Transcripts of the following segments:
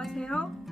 안녕하세요.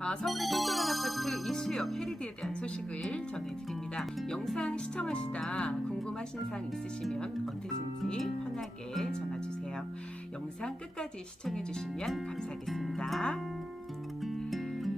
아, 서울의 똘똘한 아파트 이수역 헤리드에 대한 소식을 전해드립니다. 영상 시청하시다 궁금하신 사항 있으시면 언제든지 편하게 전화주세요. 영상 끝까지 시청해주시면 감사하겠습니다.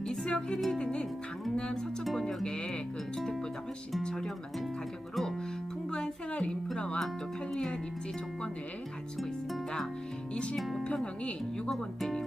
이수역 헤리드는 강남 서쪽 권역의 그 주택보다 훨씬 저렴한 가격으로 풍부한 생활 인프라와 또 편리한 입지 조건을 갖추고 있습니다. 25평형이 6억 원대이고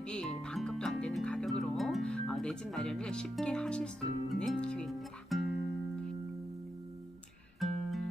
대비 반값도 안 되는 가격으로 어, 내집 마련을 쉽게 하실 수 있는 기회입니다.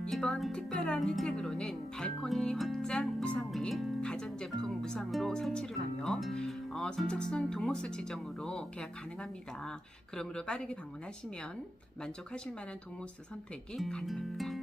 이번 특별한 혜택으로는 발코니 확장 무상 및 가전제품 무상으로 설치를 하며 어, 선착순 동호수 지정으로 계약 가능합니다. 그러므로 빠르게 방문하시면 만족하실 만한 동호수 선택이 가능합니다.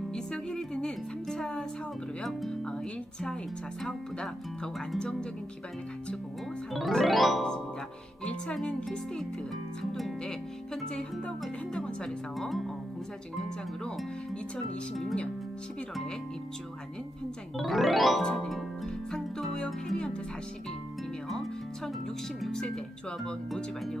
이수역 헤리드는 3차 사업으로요, 어, 1차, 2차 사업보다 더욱 안정적인 기반을 갖추고 사업을 진행하고 있습니다. 1차는 힐스테이트 상도인데 현재 현대, 현대건설에서 어, 공사 중인 현장으로 2026년 11월에 입주하는 현장입니다. 2차는 상도역 해리언트 42이며 1066세대 조합원 모집 완료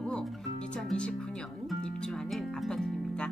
후 2029년 입주하는 아파트입니다.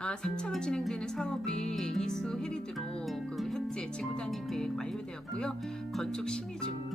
아, 3차가 진행되는 사업이 이수 헤리드로 그 현재 지구 단위 계획 완료되었고요. 건축 심의 중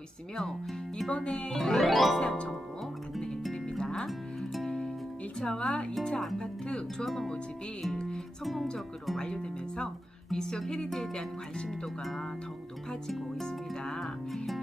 아, 진행되고 있으며 이번에 자세한 정보 안내해 드립니다. 1차와 2차 아파트 조합원 모집이 성공적으로 완료되면서 이수역 헤리드에 대한 관심도가 더욱 높아지고 있습니다.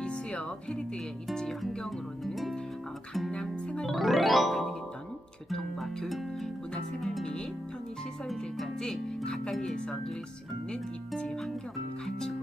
이수역 헤리드의 입지 환경으로는 어, 강남 생활권에서 가능했던 교통과 교육, 문화생활 및 편의시설들까지 가까이에서 누릴 수 있는 입지 환경을 갖추고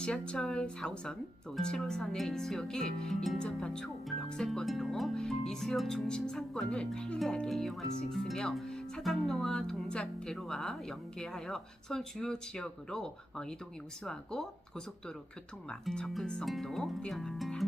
지하철 4호선 또 7호선의 이수역이 인접한 초역세권으로 이수역 중심 상권을 편리하게 이용할 수 있으며 사당로와 동작대로와 연계하여 서울 주요 지역으로 어, 이동이 우수하고 고속도로 교통망 접근성도 뛰어납니다.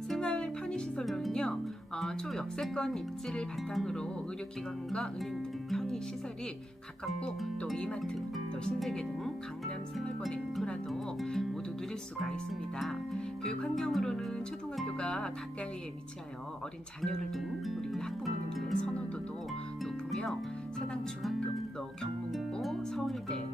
생활 편의시설로는요, 어, 초역세권 입지를 바탕으로 의료기관과 은행 등 편의시설이 가깝고 또 이마트, 또 신세계 등 강남 생활권의 인프라도 모두 누릴 수가 있습니다. 교육 환경으로는 초등학교가 가까이에 위치하여 어린 자녀를 둔 우리 학부모님들의 선호도도 높으며 사당 중학교, 또 경문고, 서울대,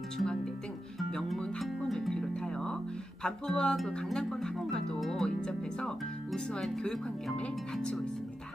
중앙대 등 명문 학군을 비롯하여 반포와 그 강남권 학원과도 인접해서 우수한 교육 환경을 갖추고 있습니다.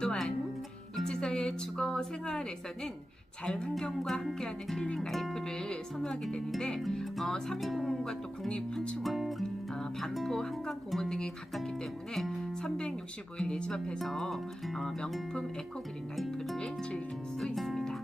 또한 입지사의 주거 생활에서는 자연환경과 함께하는 힐링 라이프를 선호하게 되는데 어, 310과 또 국립현충원, 어, 반포 한강공원 등이 가깝기 때문에 365일 내 집 앞에서 어, 명품 에코그린 라이프를 즐길 수 있습니다.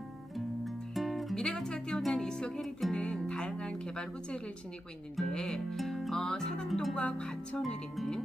미래가치가 뛰어난 이수역 헤리드는 다양한 개발 호재를 지니고 있는데 어, 사당동과 과천을 잇는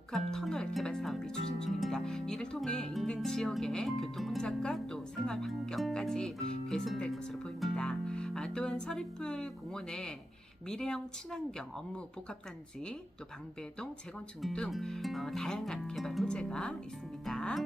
복합 터널 개발 사업이 추진 중입니다. 이를 통해 인근 지역의 교통 혼잡과 또 생활 환경까지 개선될 것으로 보입니다. 아, 또한 서리풀 공원에 미래형 친환경 업무 복합단지, 또 방배동 재건축 등 어, 다양한 개발 호재가 있습니다.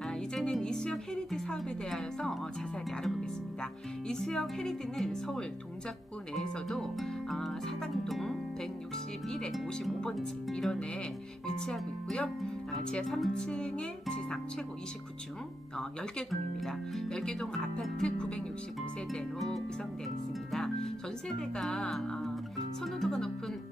아, 이제는 이수역 헤리드 사업에 대하여서 어, 자세하게 알아보겠습니다. 이수역 헤리드는 서울 동작구 내에서도 어, 사당동 161에 55번지 일원에 위치하고 있고요. 아, 지하 3층에 지상 최고 29층 어, 10개 동입니다. 10개 동 아파트 965세대로 구성되어 있습니다. 전 세대가 어, 선호도가 높은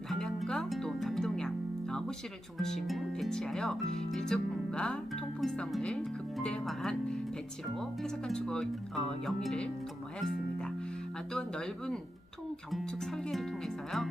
남양과 또 남동양 어, 호시를 중심 배치하여 일조품과 통풍성을 극대화한 배치로 주거 어, 영위를 도모하였습니다. 아, 또한 넓은 통경축 설계를 통해서요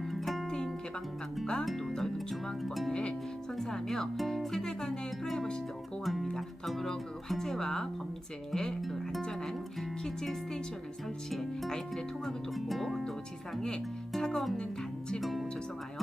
개방감과 또 넓은 조망권을 선사하며 세대 간의 프라이버시도 보호합니다. 더불어 그 화재와 범죄에 그 안전한 키즈 스테이션을 설치해 아이들의 통학을 돕고 또 지상에 차가 없는 단지로 조성하여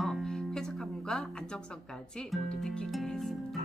쾌적함과 안정성까지 모두 느끼게 했습니다.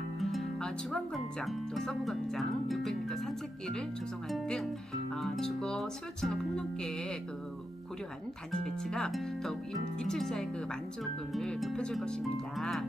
아, 중앙광장, 또 서부광장, 600m 산책길을 조성하는 등 아, 주거 수요층을 폭넓게 그 고려한 단지 배치가 더욱 임- 입주자의 그 만족을 높여줄 것입니다.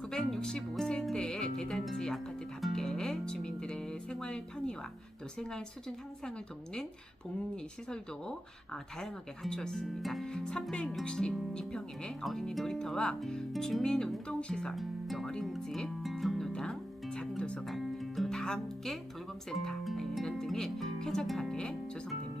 965세 대의 대단지 아파트답게 주민들의 생활 편의와 또 생활 수준 향상을 돕는 복리 시설도 아, 다양하게 갖추었습니다. 362평의 어린이 놀이터와 주민 운동 시설, 또 어린이집, 경로당, 작은 도서관, 또 다 함께 돌봄센터 네, 이런 등이 쾌적하게 조성됩니다.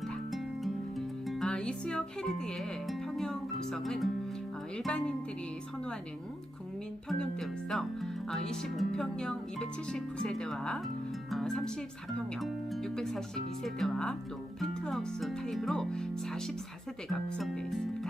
아, 이수역 헤리드의 평형 구성은 어, 일반인들이 선호하는 국민 평형대로서 25평형 279세대와 34평형 642세대와 또 펜트하우스 타입으로 44세대가 구성되어 있습니다.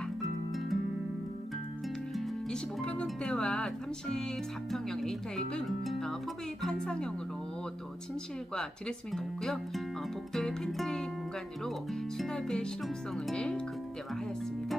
25평형대와 34평형 A타입은 어, 포베이 판상형으로 또 침실과 드레스룸이 넓고요. 어, 복도의 팬트리 공간으로 수납의 실용 성을 극대화하였습니다.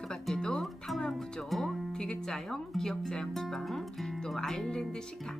그 밖에도 타워형 구조, 디귿자형, 기역자형 주방, 또 아일랜드 식탁,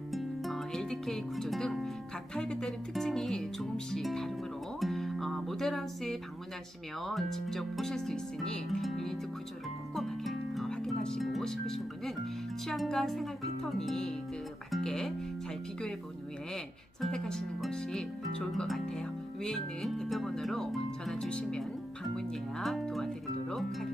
어, LDK 구조 등 각 타입에 따른 특징이 조금씩 다르므로 어, 모델하우스에 방문하시면 직접 보실 수 있으니 유니트 구조를 꼼꼼하게 어, 확인하시고 싶으신 분은 취향과 생활 패턴이 그 맞게 잘 비교해 본 후에 선택하시는 것이 좋을 것 같아요. 위에 있는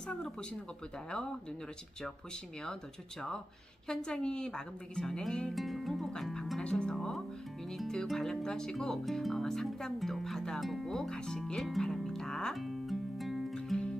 영상으로 보시는 것보다요 눈으로 직접 보시면 더 좋죠. 현장이 마감되기 전에 그 홍보관 방문하셔서 유니트 관람도 하시고 어, 상담도 받아보고 가시길 바랍니다.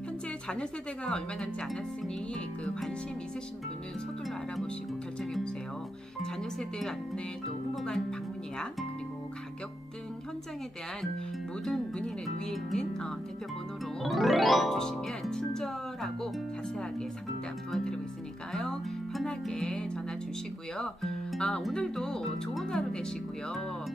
현재 자녀 세대가 얼마 남지 않았으니 그 관심 있으신 분은 서둘러 알아보시고 결정해 보세요. 자녀 세대 안내 또 홍보관 방문 예약 그리고 가격 등 현장에 대한 모든 문의는 위에 있는 어, 대표 번호로 주시면 친절 하고 자세하게 상담 도와드리고 있으니까요. 편하게 전화 주시고요. 아, 오늘도 좋은 하루 되시고요.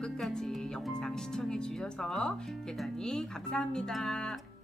끝까지 영상 시청해 주셔서 대단히 감사합니다.